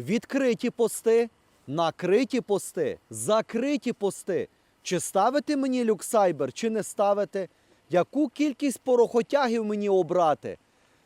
відкриті пости, накриті пости, закриті пости. Чи ставити мені люксайбер, чи не ставити? Яку кількість порохотягів мені обрати?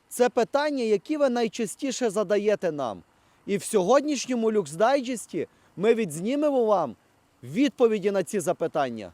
Це питання, які ви найчастіше задаєте нам. І в сьогоднішньому люксдайджесті ми відзнімемо вам відповіді на ці запитання.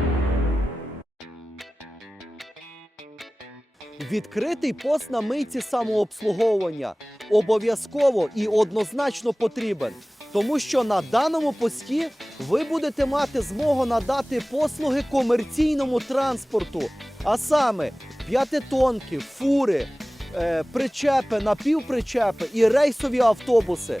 Відкритий пост на мийці самообслуговування. Обов'язково і однозначно потрібен, тому що на даному пості ви будете мати змогу надати послуги комерційному транспорту, а саме п'ятитонки, фури, е, причепи, напівпричепи і рейсові автобуси.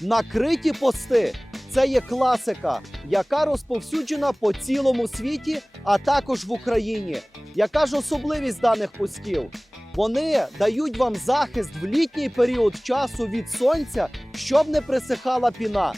Накриті пости це є класика, яка розповсюджена по цілому світі, а також в Україні. Яка ж особливість даних постів? Вони дають вам захист в літній період часу від сонця, щоб не присихала піна.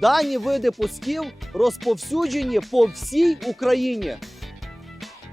Дані види постів розповсюджені по всій Україні.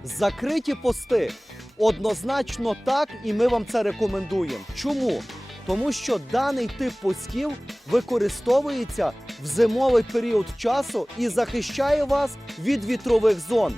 Закриті пости. Однозначно так, і ми вам це рекомендуємо. Чому? Тому що даний тип постів використовується в зимовий період часу і захищає вас від вітрових зон.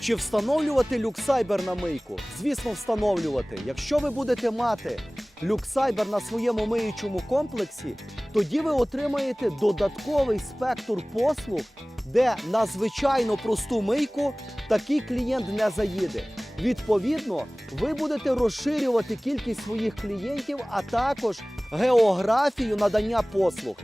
Чи встановлювати люксайбер на мийку? Звісно, встановлювати. Якщо ви будете мати люксайбер на своєму миючому комплексі, тоді ви отримаєте додатковий спектр послуг, де на звичайно просту мийку такий клієнт не заїде. Відповідно, ви будете розширювати кількість своїх клієнтів, а також географію надання послуг.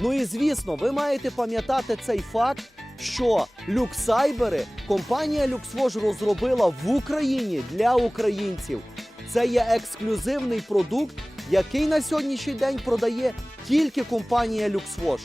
Ну і звісно, ви маєте пам'ятати цей факт, що люксайбери компанія LuxWash розробила в Україні для українців. Це є ексклюзивний продукт, який на сьогоднішній день продає тільки компанія LuxWash.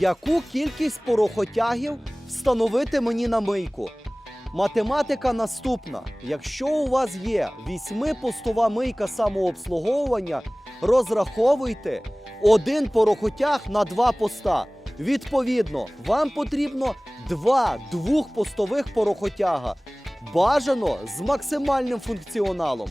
Яку кількість порохотягів встановити мені на мийку? Математика наступна. Якщо у вас є вісьмипостова мийка самообслуговування, розраховуйте один порохотяг на два поста. Відповідно, вам потрібно два двохпостових порохотяга. Бажано з максимальним функціоналом.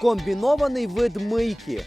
Комбінований вид мийки.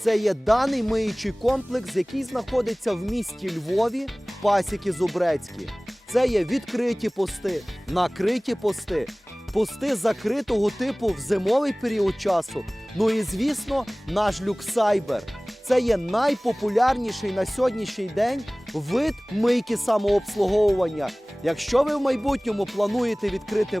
Це є даний миючий комплекс, який знаходиться в місті Львові, пасіки Зубрецькі. Це є відкриті пости, накриті пости, пости закритого типу в зимовий період часу. Ну і звісно, наш люксайбер. Це є найпопулярніший на сьогоднішній день вид мийки самообслуговування. Якщо ви в майбутньому плануєте відкрити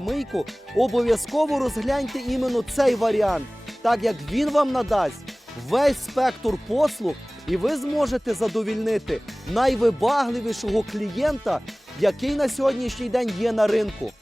мийку, обов'язково розгляньте іменно цей варіант, так як він вам надасть весь спектр послуг, і ви зможете задовільнити найвибагливішого клієнта, який на сьогоднішній день є на ринку.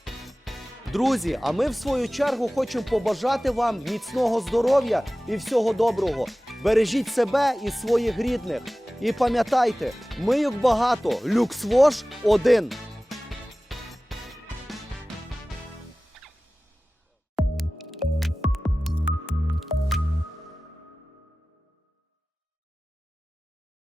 Друзі, а ми в свою чергу хочемо побажати вам міцного здоров'я і всього доброго. Бережіть себе і своїх рідних. І пам'ятайте, мийок багато, люксвош один.